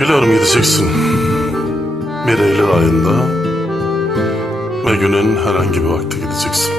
Biliyorum gideceksin. Bir Eylül ayında ve günün herhangi bir vakti gideceksin.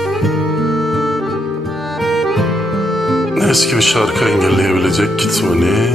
Ne eski bir şarkı engelleyebilecek gitmeni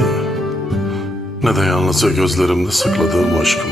ne de yalnızca gözlerimde sakladığım aşkım.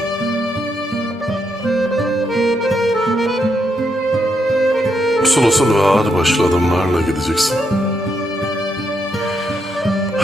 Usul usul ve ağır başlı adımlarla gideceksin.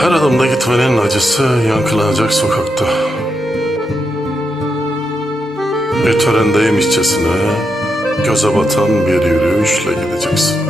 Her adımda gitmenin acısı yankılanacak sokakta. Bir törendeymişçesine göze batan bir yürüyüşle gideceksin.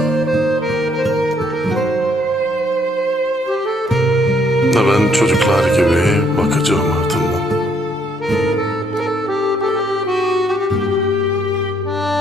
Ve ben çocuklar gibi bakacağım ardından.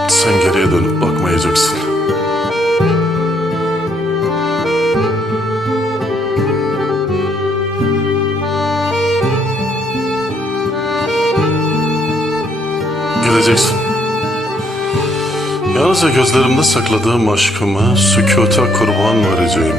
Sen geriye dönüp bakmayacaksın. Gideceksin. Yalnızca gözlerimde sakladığım aşkımı sükuta kurban vereceğim.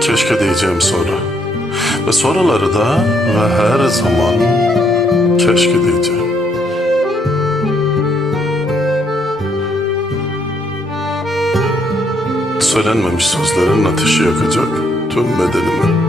Keşke diyeceğim sonra. Ve sonraları da ve her zaman keşke diyeceğim. Söylenmemiş sözlerin ateşi yakacak tüm bedenimi.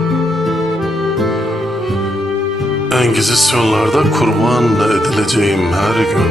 Engizisyonlarda kurban edileceğim her gün.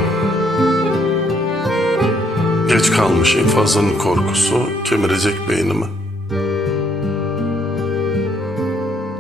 Geç kalmış infazın korkusu kemirecek beynimi.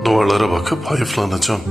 Duvarlara bakıp hayıflanacağım.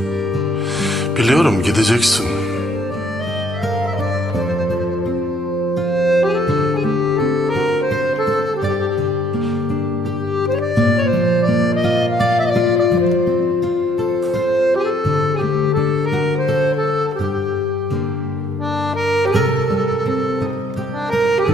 Biliyorum gideceksin.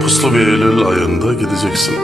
Puslu bir Eylül ayında gideceksin.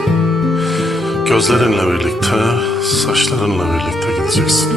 Gözlerinle birlikte, saçlarınla birlikte gideceksin.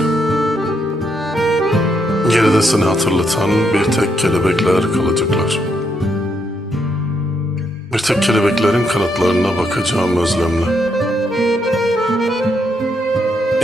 Geride seni hatırlatan bir tek kelebekler kalacaklar. Bir tek kelebeklerin kanatlarına bakacağım özlemle.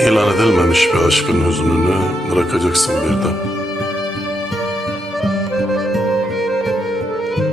İlan edilmemiş bir aşkın hüznünü bırakacaksın birden.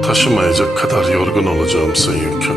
Taşımayacak kadar yorgun olacağım seyyuken.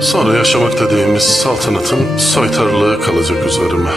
Sonra yaşamak dediğimiz saltanatın soytarılığı kalacak üzerime.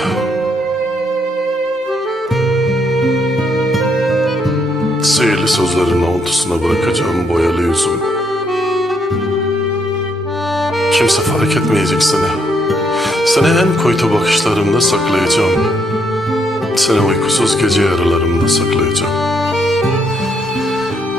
Sihirli sözlerin avuntusuna bırakacağım boyalı yüzüm. Kimse fark etmeyecek seni. Seni en kuytu bakışlarımda saklayacağım. Seni uykusuz gece yarılarımda saklayacağım.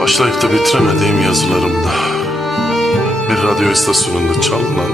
Başlayıp da bitiremediğim yazılarımda. Bir radyo istasyonunda çalınan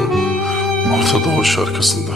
Orta Doğu şarkısında.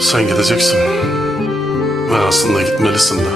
Sen gideceksin. Ve aslında gitmelisin de.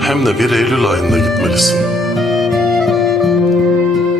Hem de bir Eylül ayında gitmelisin.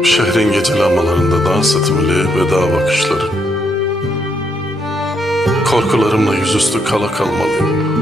Şehrin gece lambalarında dans etmeli veda bakışları. Korkularımla yüzüstü kala kalmalıyım.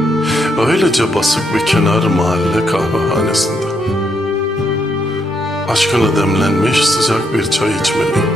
Öylece basık bir kenar mahalle kahvehanesinde. Aşkına demlenmiş sıcak bir çay içmeliyim.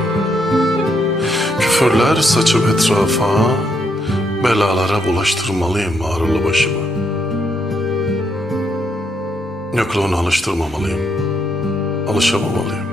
Küfürler saçıp etrafa, belalara bulaştırmalıyım ağrılı başımı. Yokluğuna alıştırmamalıyım, alışamamalıyım.